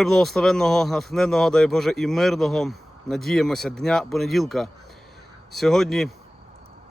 Приблагословенного, натхненного, дай Боже, і мирного, надіємося, дня понеділка. Сьогодні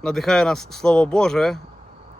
надихає нас Слово Боже,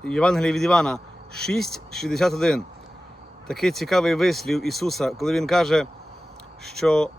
Євангеліє від Івана 6,61. Такий цікавий вислів Ісуса, коли Він каже, що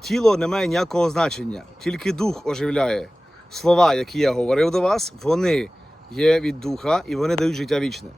тіло не має ніякого значення, тільки дух оживляє. Слова, які я говорив до вас, вони є від духа і вони дають життя вічне.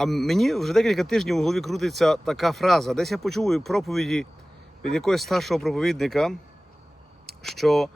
А мені вже декілька тижнів у голові крутиться така фраза. Десь я почув у проповіді від якогось старшого проповідника, що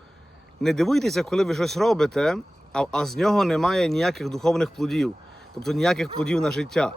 не дивуйтеся, коли ви щось робите, а, а з нього немає ніяких духовних плодів, тобто ніяких плодів на життя.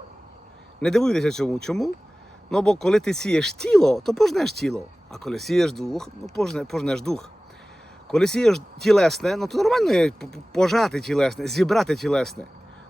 Не дивуйтеся цьому. Чому? Ну, бо коли ти сієш тіло, то пожнеш тіло. А коли сієш дух, ну пожне, пожнеш дух. Коли сієш тілесне, ну то нормально є пожати тілесне, зібрати тілесне.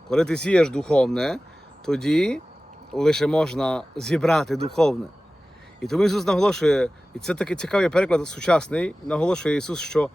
Коли ти сієш духовне, тоді лише можна зібрати духовне. І тому Ісус наголошує, і це такий цікавий переклад сучасний, наголошує Ісус, що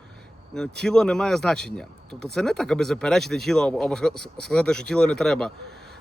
е, тіло не має значення. Тобто це не так, аби заперечити тіло або, сказати, що тіло не треба.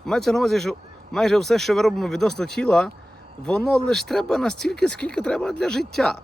Мається на увазі, що майже все, що ми робимо відносно тіла, воно лише треба настільки, скільки треба для життя.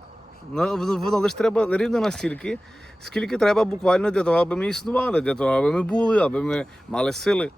Воно лише треба рівно настільки, скільки треба буквально для того, аби ми існували, для того, аби ми були, аби ми мали сили,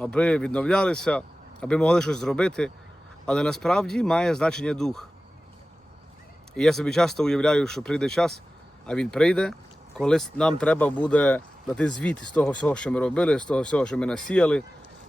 аби відновлялися, аби могли щось зробити. Але насправді має значення дух. І я собі часто уявляю, що прийде час, а він прийде, коли нам треба буде дати звіт з того всього, що ми робили, з того всього, що ми насіяли,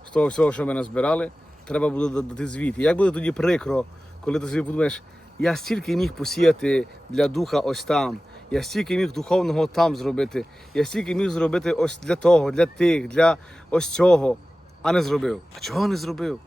з того всього, що ми назбирали. Треба буде дати звіт. І як буде тоді прикро, коли ти собі подумаєш, я стільки міг посіяти для духа ось там, я стільки міг духовного там зробити, я стільки міг зробити ось для того, для тих, для ось цього, а не зробив. А чого не зробив?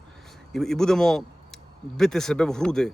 І, і будемо бити себе в груди.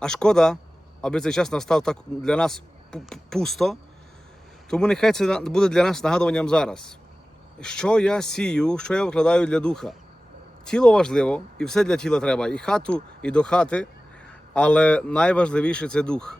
А шкода, аби цей час настав так для нас пу- пу- пусто. Тому нехай це буде для нас нагадуванням зараз. Що я сію, що я вкладаю для духа. Тіло важливо, і все для тіла треба, і хату, і до хати. Але найважливіше це дух.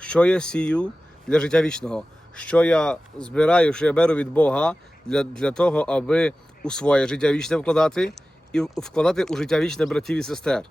Що я сію для життя вічного, що я збираю, що я беру від Бога для, для того, аби у своє життя вічне вкладати і вкладати у життя вічне братів і сестер.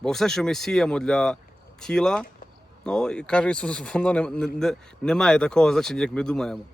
Бо все, що ми сіємо для тіла, ну і каже Ісус, воно не, не, не, має такого значення, як ми думаємо.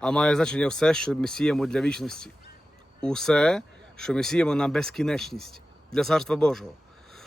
А має значення все, що ми сіємо для вічності. Усе, що ми сіємо на безкінечність для Царства Божого.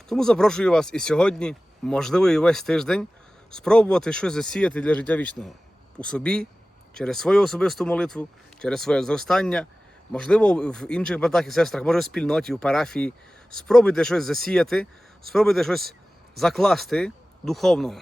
Тому запрошую вас і сьогодні, можливо, і весь тиждень, спробувати щось засіяти для життя вічного у собі, через свою особисту молитву, через своє зростання, можливо, в інших братах і сестрах, може в спільноті, в парафії. Спробуйте щось засіяти, спробуйте щось закласти духовного,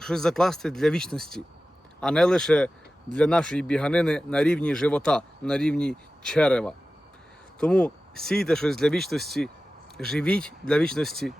щось закласти для вічності, а не лише для нашої біганини на рівні живота, на рівні черева. Тому сійте щось для вічності, живіть для вічності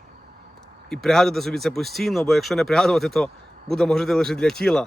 і пригадуйте собі це постійно, бо якщо не пригадувати, то будемо жити лише для тіла,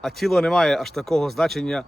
а тіло не має аж такого значення,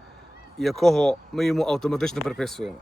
якого ми йому автоматично приписуємо.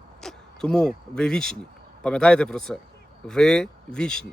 Тому ви вічні. Пам'ятайте про це. Ви вічні.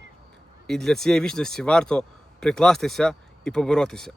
І для цієї вічності варто прикластися і поборотися.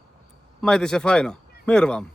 Майтеся файно. Мир вам!